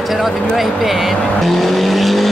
bate a 9000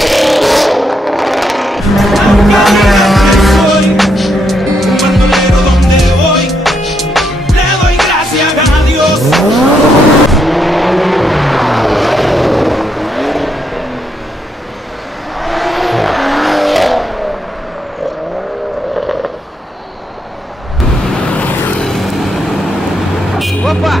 Opa!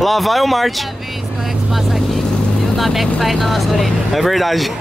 Lá vai o Marte. primeira vez que o Alex passa aqui e o Namek vai na nossa orelha. É verdade.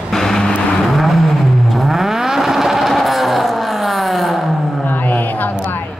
Aê, rapaz.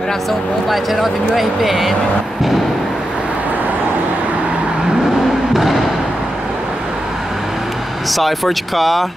Coração bom, bate a 9000 RPM. Sai Ford K.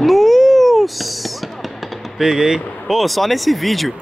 Nossa! Só nesse vídeo.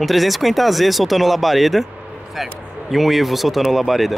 Um 350Z soltando labareda Certo. e um Evo soltando labareda.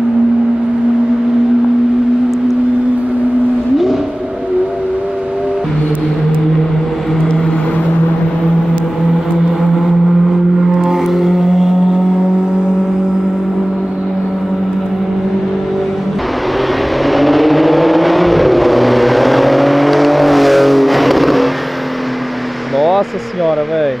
Nossa senhora, velho.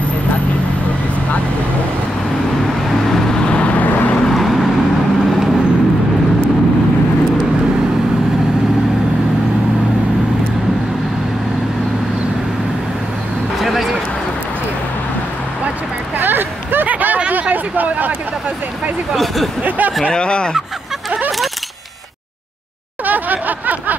Você tá bem sofisticado? Tira mais uma, tira mais uma. Pode te marcar. Ah, faz igual a máquina tá fazendo, faz igual. Ah.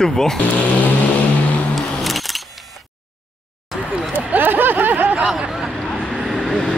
Muito bom.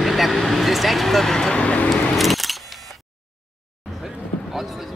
Ele tá com 17 câmeras. Alto mesmo.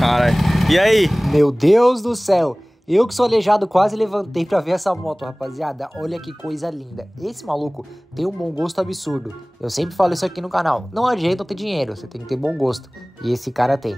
Caralho. E aí? Meu Deus do céu! Eu que sou aleijado quase levantei pra ver essa moto, rapaziada. Olha que coisa linda. Esse maluco tem um bom gosto absurdo. Eu sempre falo isso aqui no canal. Não adianta ter dinheiro, você tem que ter bom gosto. E esse cara tem.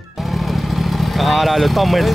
Caralho, o tamanho.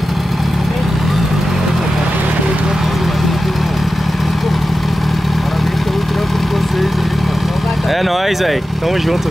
É nóis, velho. Tamo junto.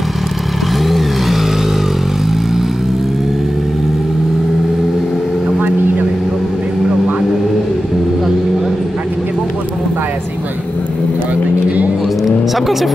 É uma milha, velho. Tô bem cromado. O cara tem que ter bom gosto pra montar essa, hein, mano. O cara tem que ter bom gosto. Sabe quando você.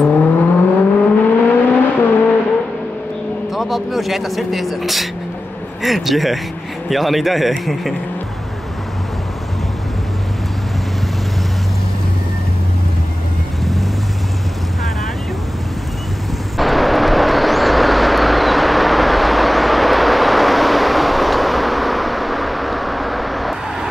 Toma pau pro meu Jetta, certeza. De ré. E ela nem dá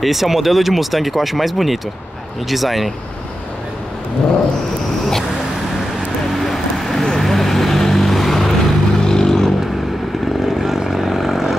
Esse é o modelo de Mustang que eu acho mais bonito em design.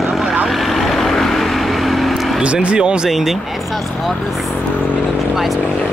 Na moral, 211 ainda, hein? essas rodas combinam demais com o Jetta.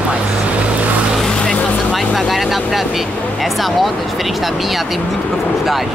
Demais. Se estivesse passando mais devagar, dá pra ver. Essa roda, diferente da minha, ela tem muita profundidade.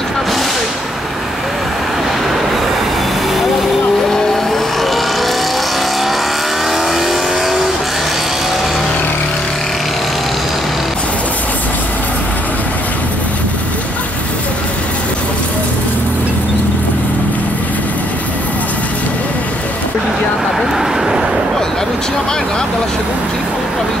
Hoje em dia ela tá bom? Olha, já não tinha mais nada, ela chegou um dia e falou pra mim.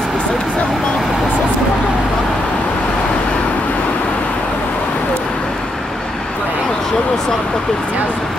Se você quiser arrumar outra pessoa, você pode arrumar. Ah, deixa eu meu saco pra torcida.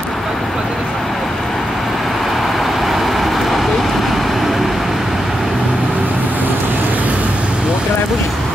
O outro é bonito.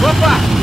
Opa!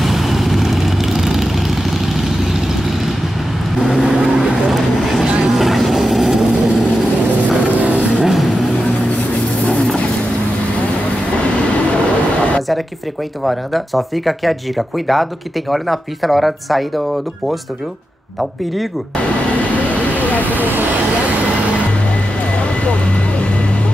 Rapaziada que frequenta o varanda, só fica aqui a dica. Cuidado que tem óleo na pista na hora de sair do, do posto, viu? Tá um perigo.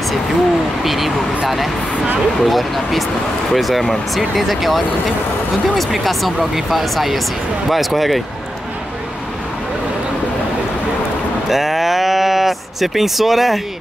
Você viu o perigo que tá, né? Pois é. Óleo na pista. Pois é, mano. Certeza que é óleo. Não tem, não tem uma explicação pra alguém sair assim. Vai, escorrega aí. É, você pensou, né?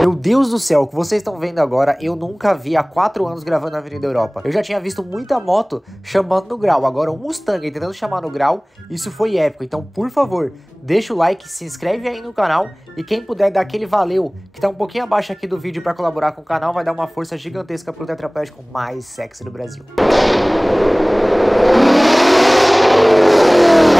Meu Deus do céu, o que vocês estão vendo agora, eu nunca vi há 4 anos gravando na Avenida Europa. Eu já tinha visto muita moto chamando no grau, agora um Mustang tentando chamar no grau, isso foi épico. Então, por favor, deixa o like, se inscreve aí no canal e quem puder dar aquele valeu, que tá um pouquinho abaixo aqui do vídeo pra colaborar com o canal, vai dar uma força gigantesca pro tetraplégico mais sexy do Brasil.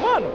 Mano,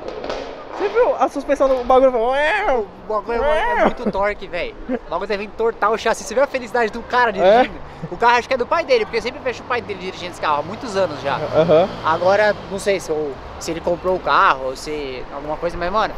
você viu a suspensão do bagulho? O bagulho é muito torque, velho. O bagulho deve entortar o chassi. Você viu a felicidade do cara dirigindo? O carro acho que é do pai dele, porque eu sempre vejo o pai dele dirigindo esse carro há muitos anos já. Aham. Agora, não sei se, eu- se ele comprou o carro ou se alguma coisa, mas mano,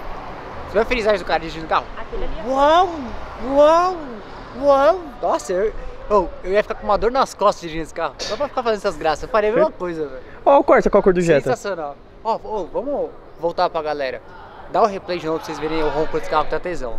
você viu a felicidade do cara dirigindo o carro? Uau! Uau! Uau! Nossa, eu, oh, eu ia ficar com uma dor nas costas dirigindo esse carro. Só pra ficar fazendo essas graças. Eu parei a mesma coisa, velho. Ó, o Corsa, qual a cor do Jetta? Sensacional. Ó, ó, vamos voltar pra galera. Dá o replay de novo pra vocês verem o ronco desse carro que tá tesão.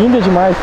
Linda demais.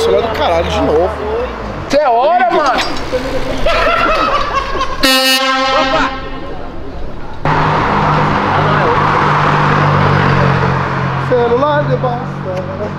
Isso é do caralho de novo. Você é hora, mano! Celular de basta.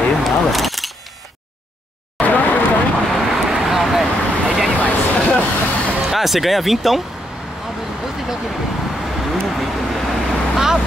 Aí, mala. Não, velho. É de animais. Ah, você ganha vintão. Ah, mas não vou tentar o que ele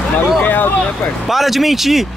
O maluco é alto, né, parceiro? Para de mentir!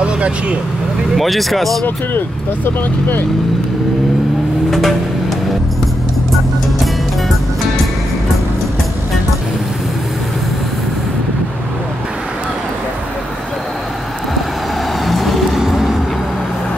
Falou, gatinho. Bom descanso. Falou, meu querido. Até semana que vem.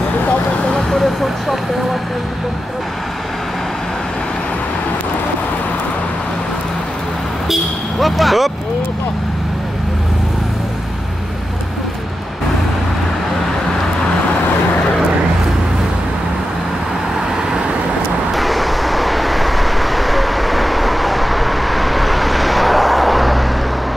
Ele tava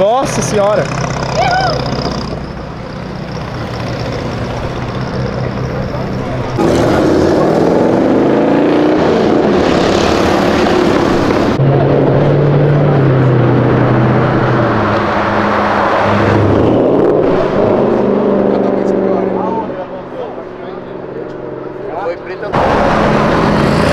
Nossa senhora!